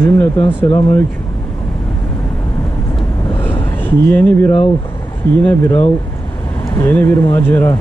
Cümleten selamünaleyküm. Yeni bir av, yine bir av, yeni bir macera.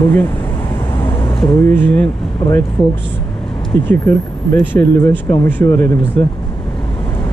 Bugün Ruiji'nin Red Fox 240 555 kamışı var elimizde.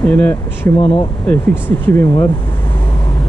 Yine Shimano FX 2000 var.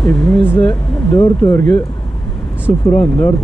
Elimizde 4 örgü 014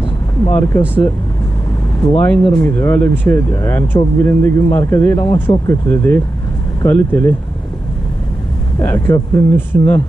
markası Liner mıydı? Öyle bir şeydi ya. Yani çok bilindik bir marka değil ama çok kötü de değil. Kaliteli. Yani köprünün üstünden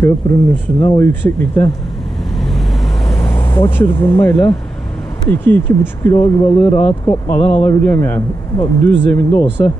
köprünün üstünden o yükseklikten o çırpınmayla 2-2,5 kilo balığı rahat kopmadan alabiliyorum yani. Düz zeminde olsa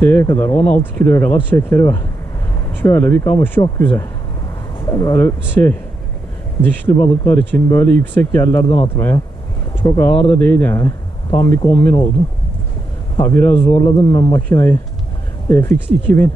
şeye kadar 16 kiloya kadar çekeri var. Şöyle bir kamış çok güzel. Böyle şey dişli balıklar için böyle yüksek yerlerden atmaya çok ağır da değil yani. Tam bir kombin oldu. Ha biraz zorladım ben makinayı. FX 2000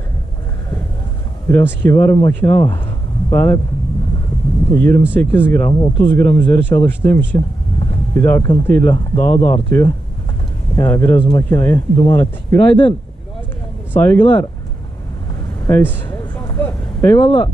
biraz kibar bir makine ama ben hep 28 gram 30 gram üzeri çalıştığım için bir de akıntıyla daha da artıyor. Yani biraz makinayı duman ettik. Günaydın. Saygılar. Neyse. Eyvallah.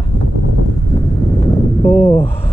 Oh.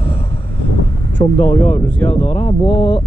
Çok dalga var, rüzgar da var ama bu hava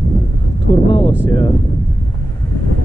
turna havası ya.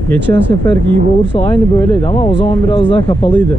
Geçen seferki gibi olursa aynı böyleydi ama o zaman biraz daha kapalıydı.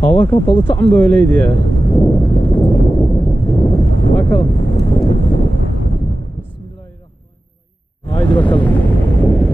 Hava kapalı tam böyleydi ya. Bakalım. Haydi bakalım.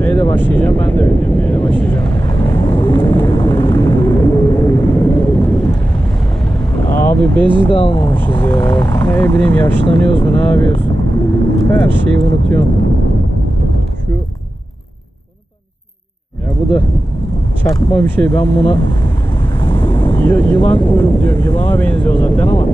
Neyle başlayacağım ben de bilmiyorum neyle başlayacağım. Abi bezi de almamışız ya. Ne bileyim yaşlanıyoruz mu ne yapıyoruz? Her şeyi unutuyorum. Şu ya bu da çakma bir şey. Ben buna yılan kuyruk diyorum. Yılana benziyor zaten ama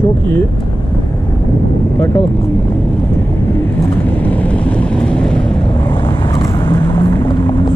çok iyi. Bakalım.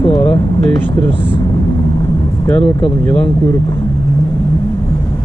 Sonra değiştiririz. Gel bakalım yılan kuyruk.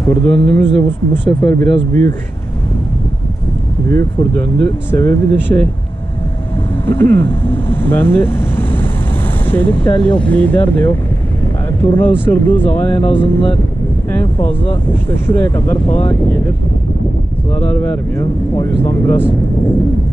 Fır döndüğümüzde bu, bu sefer biraz büyük büyük fır döndü. Sebebi de şey bende çelik tel yok, lider de yok. Yani turna ısırdığı zaman en azından en fazla işte şuraya kadar falan gelir. Zarar vermiyor. O yüzden biraz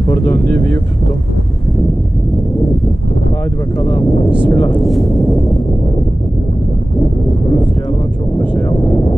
fır döndüğü büyük tuttum. Haydi bakalım. Bismillah. Rüzgardan çok da şey yapmıyor.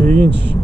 İlginç.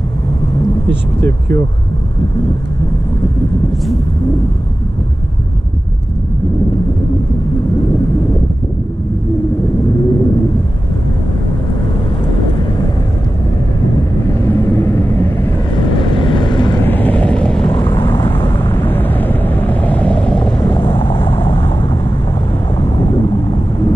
Hiçbir tepki yok.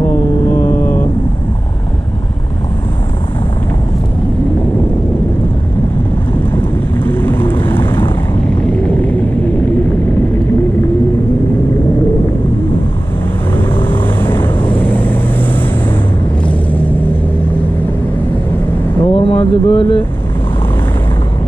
Allah. Normalde böyle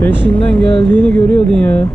peşinden geldiğini görüyordun ya.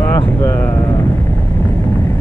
Ah be.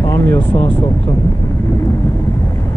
Tam yosuna soktum.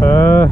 Eh.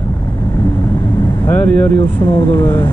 Her yer yosun orada be.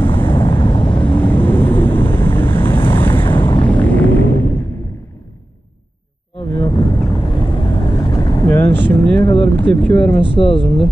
Abi yok. Yani şimdiye kadar bir tepki vermesi lazımdı.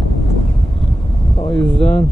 O yüzden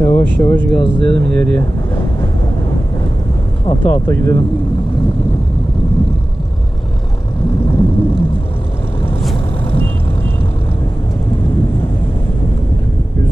yavaş yavaş gazlayalım ileriye. Ata ata gidelim.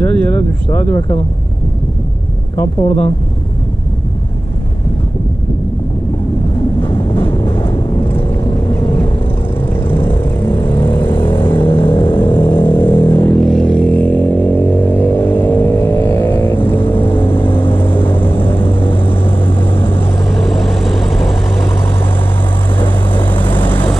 Güzel yere düştü. Hadi bakalım. Kap oradan.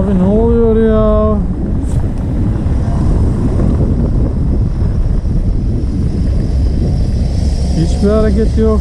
Abi ne oluyor ya? Hiçbir hareket yok.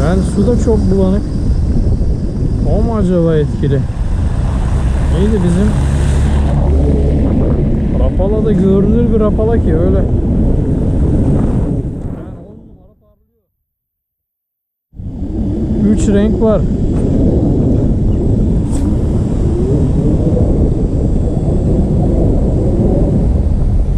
Yani su da çok bulanık. O mu acaba etkili? Neydi bizim? Rapala da görünür bir rapala ki öyle. Üç renk var.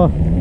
Oh.